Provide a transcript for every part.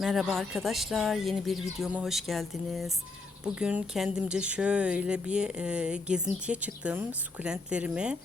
Merhaba arkadaşlar, yeni bir videoma hoş geldiniz. Bugün kendimce şöyle bir e, gezintiye çıktım sukulentlerimi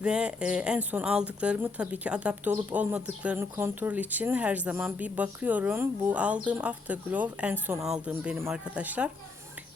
ve e, en son aldıklarımı tabii ki adapte olup olmadıklarını kontrol için her zaman bir bakıyorum. Bu aldığım Afterglow en son aldığım benim arkadaşlar.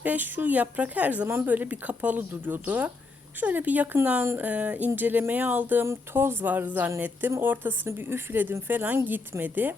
Ve şu yaprak her zaman böyle bir kapalı duruyordu. Şöyle bir yakından e, incelemeye aldım. Toz var zannettim. Ortasını bir üfledim falan gitmedi.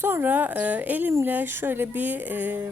Sonra e, elimle şöyle bir e,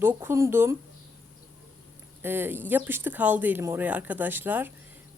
dokundum. E, yapıştı kaldı elim oraya arkadaşlar.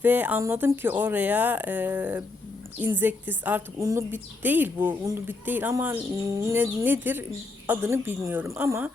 Ve anladım ki oraya e, insektis artık unlu bit değil bu. Unlu bit değil ama ne, nedir adını bilmiyorum ama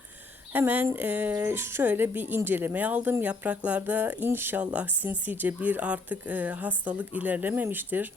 hemen e, şöyle bir incelemeye aldım. Yapraklarda inşallah sinsice bir artık e, hastalık ilerlememiştir.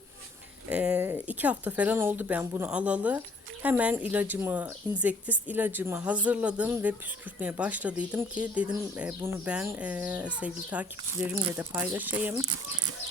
E, iki hafta falan oldu ben bunu alalı. Hemen ilacımı, insektis ilacımı hazırladım ve püskürtmeye başladıydım ki dedim e, bunu ben e, sevgili takipçilerimle de paylaşayım.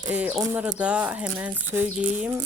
E, onlara da hemen söyleyeyim.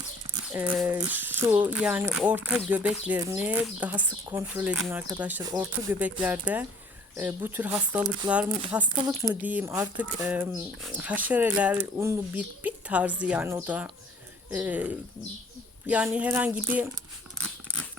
E, şu yani orta göbeklerini daha sık kontrol edin arkadaşlar. Orta göbeklerde e, bu tür hastalıklar hastalık mı diyeyim artık e, haşereler unlu bir bit tarzı yani o da e, yani herhangi bir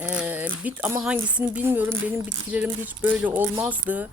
e, bit ama hangisini bilmiyorum. Benim bitkilerimde hiç böyle olmazdı.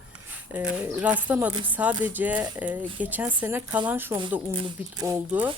E, rastlamadım. Sadece e, geçen sene kalanşomda unlu bit oldu.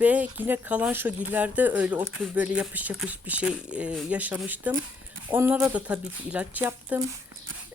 Ve yine kalanşogillerde öyle o tür böyle yapış yapış bir şey e, yaşamıştım. Onlara da tabii ki ilaç yaptım.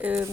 E,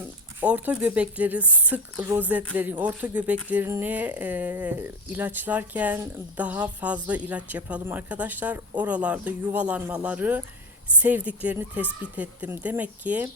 orta göbekleri sık rozetlerin orta göbeklerini e, ilaçlarken daha fazla ilaç yapalım arkadaşlar. Oralarda yuvalanmaları sevdiklerini tespit ettim. Demek ki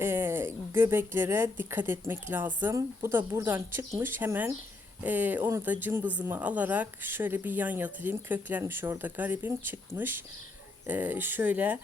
e, göbeklere dikkat etmek lazım. Bu da buradan çıkmış. Hemen e, onu da cımbızımı alarak şöyle bir yan yatırayım. Köklenmiş orada garibim çıkmış. E, şöyle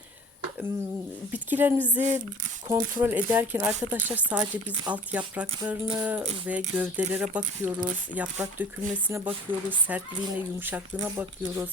bitkilerinizi kontrol ederken arkadaşlar sadece biz alt yapraklarını ve gövdelere bakıyoruz. Yaprak dökülmesine bakıyoruz. Sertliğine, yumuşaklığına bakıyoruz.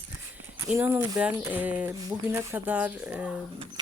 İnanın ben e, bugüne kadar e,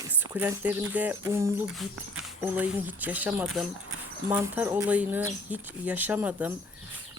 sukulentlerimde unlu bit olayını hiç yaşamadım. Mantar olayını hiç yaşamadım.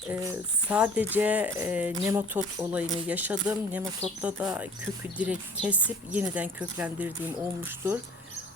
E, sadece e, nematot olayını yaşadım. Nematotta da kökü direkt kesip yeniden köklendirdiğim olmuştur.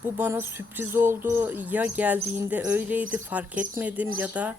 Bu bana sürpriz oldu. Ya geldiğinde öyleydi fark etmedim ya da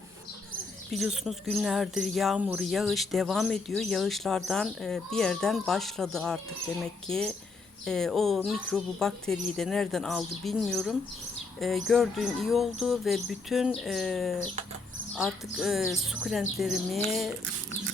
Biliyorsunuz günlerdir yağmur, yağış devam ediyor. Yağışlardan e, bir yerden başladı artık demek ki. E, o mikrobu, bakteriyi de nereden aldı bilmiyorum. E, gördüğüm iyi oldu ve bütün artık sukulentlerimi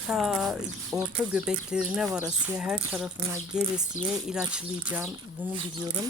ta orta göbeklerine varasıya her tarafına gelesiye ilaçlayacağım. Bunu biliyorum.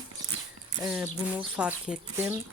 bunu fark ettim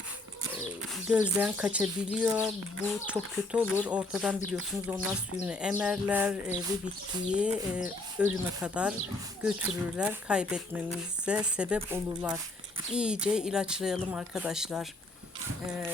gözden kaçabiliyor. Bu çok kötü olur. Ortadan biliyorsunuz onlar suyunu emerler e, ve bitkiyi e, ölüme kadar götürürler. Kaybetmemize sebep olurlar. İyice ilaçlayalım arkadaşlar. E,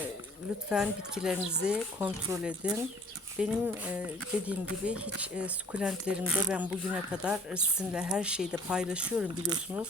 lütfen bitkilerinizi kontrol edin. Benim e, dediğim gibi hiç e, sukulentlerimde ben bugüne kadar sizinle her şeyi de paylaşıyorum biliyorsunuz.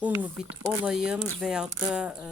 Unlu bit olayım veyahut da e,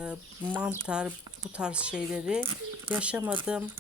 mantar bu tarz şeyleri yaşamadım.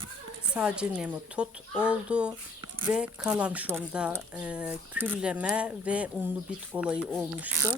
Sadece nemotot oldu ve kalanşomda e, külleme ve unlu bit olayı olmuştu.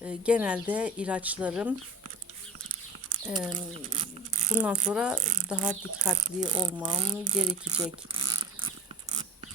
E, genelde ilaçlarım e, bundan sonra daha dikkatli olmam gerekecek.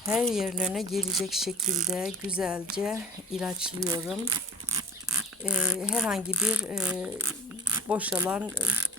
Her yerlerine gelecek şekilde güzelce ilaçlıyorum. E, herhangi bir e, boşalan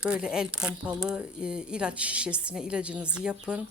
böyle el pompalı e, ilaç şişesine ilacınızı yapın.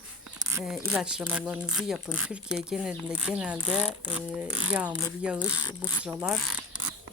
E, ilaçlamalarınızı yapın. Türkiye genelinde genelde e, yağmur, yağış bu sıralar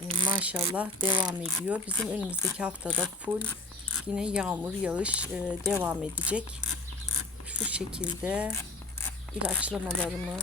e, maşallah devam ediyor. Bizim önümüzdeki haftada full yine yağmur, yağış e, devam edecek. Şu şekilde ilaçlamalarımı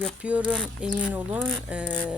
yapıyorum. Emin olun 2-3 e,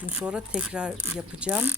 gün sonra tekrar yapacağım.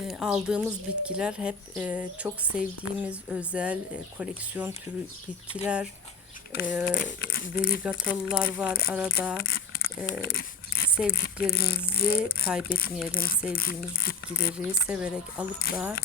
E, aldığımız bitkiler hep e, çok sevdiğimiz özel e, koleksiyon türü bitkiler. E, verigatalılar var arada. E, sevdiklerimizi kaybetmeyelim. Sevdiğimiz bitkileri severek alıp da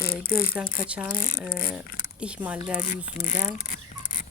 e, gözden kaçan e, ihmaller yüzünden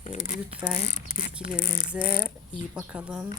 e, lütfen bitkilerimize iyi bakalım.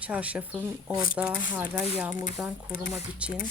Çarşafım orada hala yağmurdan korumak için.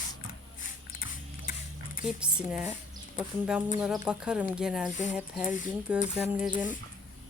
Hepsine bakın ben bunlara bakarım genelde hep her gün gözlemlerim.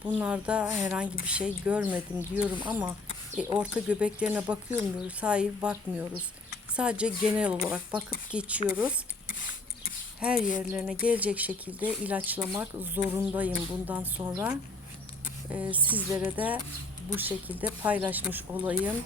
Bunlarda herhangi bir şey görmedim diyorum ama e, orta göbeklerine bakıyor muyuz? Hayır bakmıyoruz. Sadece genel olarak bakıp geçiyoruz. Her yerlerine gelecek şekilde ilaçlamak zorundayım bundan sonra. E, sizlere de bu şekilde paylaşmış olayım.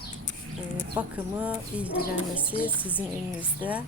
E, bakımı, ilgilenmesi sizin elinizde.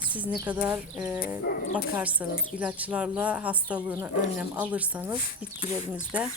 Siz ne kadar e, bakarsanız, ilaçlarla hastalığına önlem alırsanız bitkilerimiz de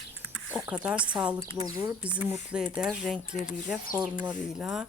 o kadar sağlıklı olur. Bizi mutlu eder renkleriyle, formlarıyla,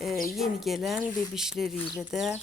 e, yeni gelen bebişleriyle de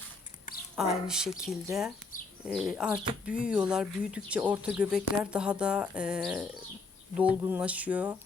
aynı şekilde. E, artık büyüyorlar. Büyüdükçe orta göbekler daha da e, dolgunlaşıyor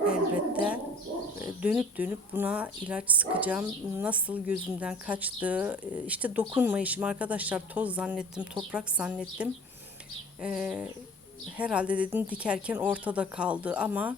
elbette E, dönüp dönüp buna ilaç sıkacağım. Nasıl gözümden kaçtı. E, işte dokunmayışım arkadaşlar toz zannettim, toprak zannettim. E, herhalde dedim dikerken ortada kaldı ama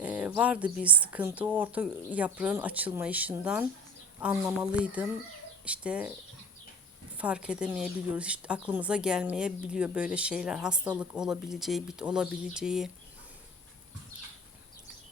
e, vardı bir sıkıntı. O orta yaprağın açılmayışından anlamalıydım. İşte fark edemeyebiliyoruz. Hiç aklımıza gelmeyebiliyor böyle şeyler. Hastalık olabileceği, bit olabileceği.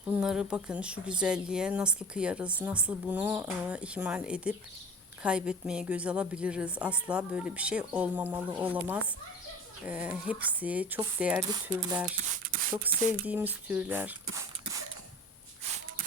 Bunları bakın şu güzelliğe nasıl kıyarız, nasıl bunu e, ihmal edip kaybetmeye göz alabiliriz. Asla böyle bir şey olmamalı, olamaz. E, hepsi çok değerli türler, çok sevdiğimiz türler.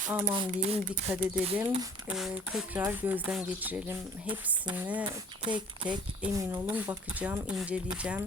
Aman diyeyim, dikkat edelim. E, tekrar gözden geçirelim. Hepsini tek tek emin olun bakacağım, inceleyeceğim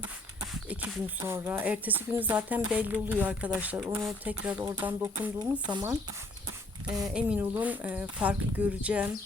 iki gün sonra. Ertesi günü zaten belli oluyor arkadaşlar. Onu tekrar oradan dokunduğumuz zaman e, emin olun e, farkı göreceğim.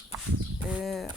E,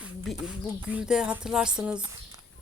bu gülde hatırlarsanız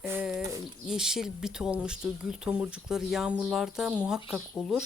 e, yeşil bit olmuştu. Gül tomurcukları yağmurlarda muhakkak olur.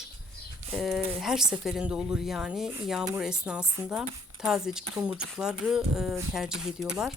E, her seferinde olur yani yağmur esnasında tazecik tomurcukları e, tercih ediyorlar.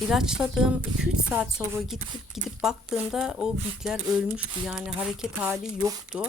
İlaçladığım 2-3 saat sonra gidip gidip baktığımda o bitler ölmüştü. Yani hareket hali yoktu.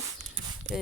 Ee,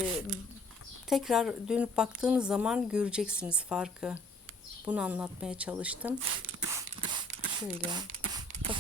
tekrar dönüp baktığınız zaman göreceksiniz farkı. Bunu anlatmaya çalıştım. Şöyle.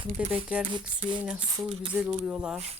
Bakın bebekler hepsi nasıl güzel oluyorlar.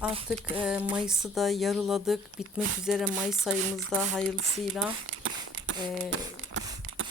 Artık e, Mayıs'ı da yarıladık. Bitmek üzere Mayıs ayımızda hayırlısıyla. E,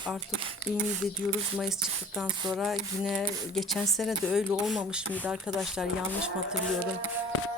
artık ümit ediyoruz Mayıs çıktıktan sonra yine geçen sene de öyle olmamış mıydı arkadaşlar yanlış mı hatırlıyorum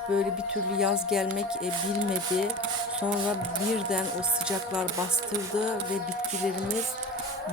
böyle bir türlü yaz gelmek e, bilmedi sonra birden o sıcaklar bastırdı ve bitkilerimiz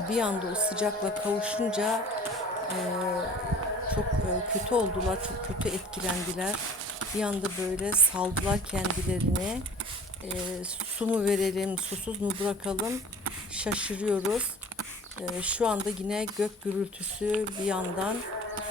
bir anda o sıcakla kavuşunca e, kötü oldular çok kötü etkilendiler bir anda böyle saldılar kendilerini e, su mu verelim susuz mu bırakalım şaşırıyoruz ee, şu anda yine gök gürültüsü bir yandan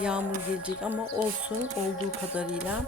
yağmur gelecek ama olsun olduğu kadarıyla.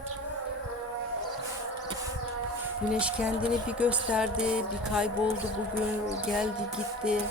Güneş kendini bir gösterdi, bir kayboldu bugün, geldi gitti.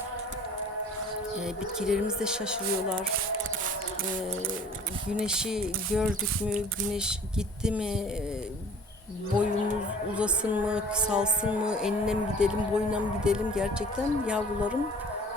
Ee, bitkilerimiz de şaşırıyorlar. Ee, güneşi gördük mü, güneş gitti mi, ee, boyumuz uzasın mı, kısalsın mı, enine mi gidelim, boyuna mı gidelim gerçekten yavrularım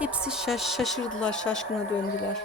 Hepsi şaş şaşırdılar, şaşkına döndüler.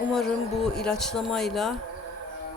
Umarım bu ilaçlamayla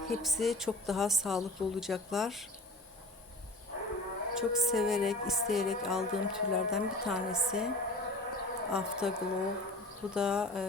hepsi çok daha sağlıklı olacaklar. Çok severek, isteyerek aldığım türlerden bir tanesi Afterglow. Bu da e,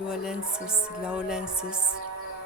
Laulensis, Laulensis.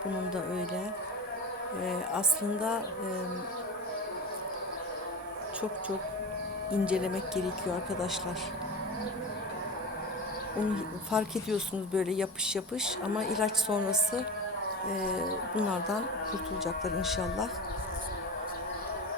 Bunun da öyle. E, aslında e, çok çok incelemek gerekiyor arkadaşlar. Onu fark ediyorsunuz böyle yapış yapış ama ilaç sonrası e, bunlardan kurtulacaklar inşallah.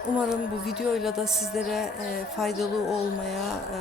Umarım bu videoyla da sizlere e, faydalı olmaya e,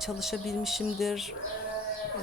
çalışabilmişimdir. E,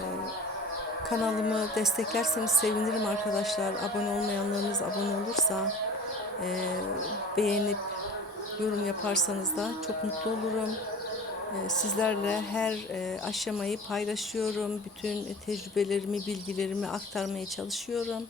kanalımı desteklerseniz sevinirim arkadaşlar. Abone olmayanlarınız abone olursa e, beğenip yorum yaparsanız da çok mutlu olurum. Ee, sizlerle her e, aşamayı paylaşıyorum. Bütün tecrübelerimi, bilgilerimi aktarmaya çalışıyorum.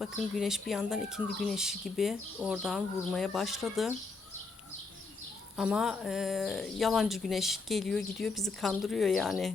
Bakın güneş bir yandan ikindi güneşi gibi oradan vurmaya başladı. Ama e, yalancı güneş geliyor gidiyor bizi kandırıyor yani.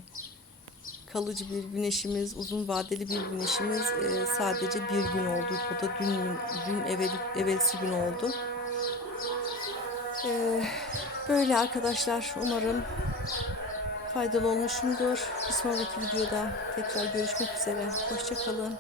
Kalıcı bir güneşimiz, uzun vadeli bir güneşimiz e, sadece bir gün oldu. O da dün, dün evvel, evvelsi gün oldu. E, böyle arkadaşlar umarım faydalı olmuşumdur. Bir sonraki videoda tekrar görüşmek üzere. Hoşçakalın.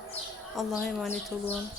Allah'a emanet olun.